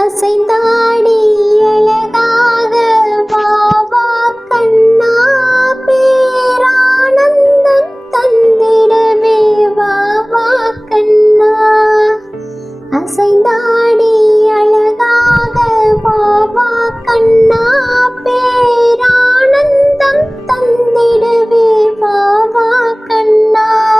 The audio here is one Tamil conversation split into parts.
அசைந்தாடி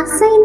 明日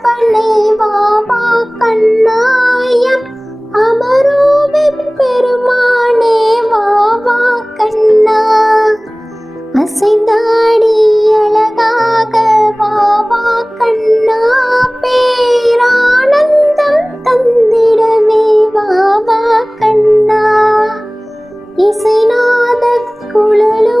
குழலும்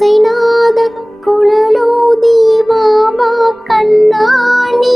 ஓசைநாத குழலோதி மாமா கண்ணாணி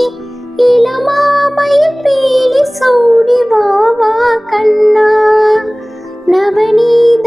இளமாமை பேணி சோடி வாவா கண்ணா. நவநீத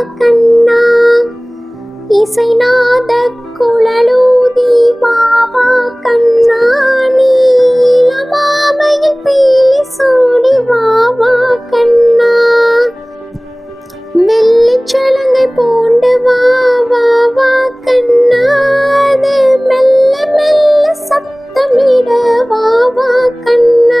விடவா வா கண்ணா?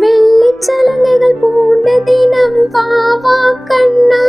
வெள்ளி சலங்கைகள் பூண்ட தினம் வா வா கண்ணா?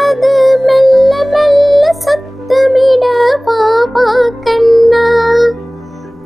அது மெல்ல மெல்ல சத்தமிட வா வா கண்ணா?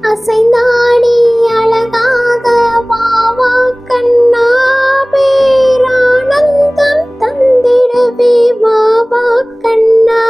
அசைந்தாடி அழகாக வா கண்ணா? பேரானந்தம் தந்திடவே வா கண்ணா?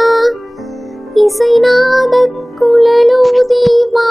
இசைநாத குழலூதி வா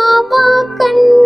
கண்ணா?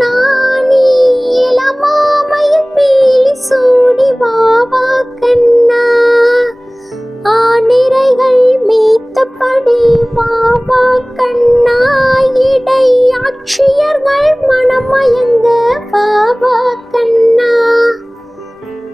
மாயங்க பாபா கண்ணா.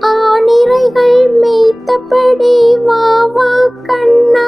ஆனிரைகள் மேய்த்தபடி வாவா கண்ணா.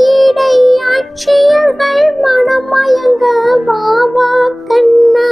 இடை ஆட்சியர்கள் மனமயங்க வாவா கண்ணா.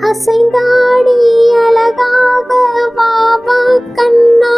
அசைந்தாடி அழகாக வாவா கண்ணா.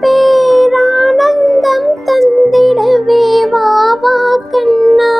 பேரானந்தம் தந்திடவே வாவா கண்ணா.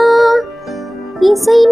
இசை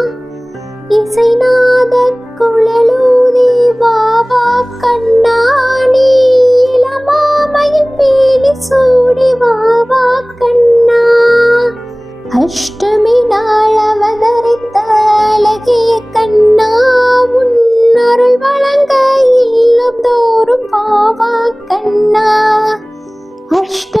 мечты.